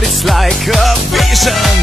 Road it's like a vision.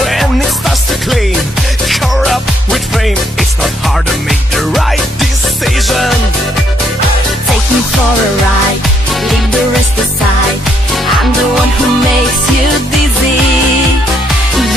When it starts to clean, cover up with fame, it's not hard to make the right decision. Take me for a ride, leave the rest aside. I'm the one who makes you dizzy.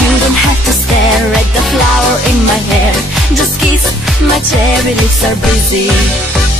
You don't have to stare at the flower in my hair. Just kiss my cherry lips are busy.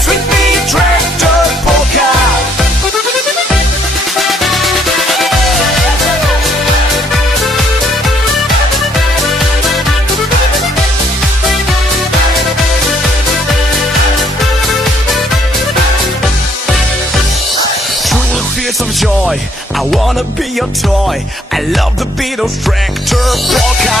Feels of joy. I wanna be your toy. I love the beat of tractor polka.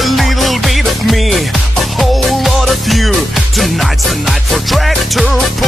A little bit of me, a whole lot of you. Tonight's the night for tractor polka.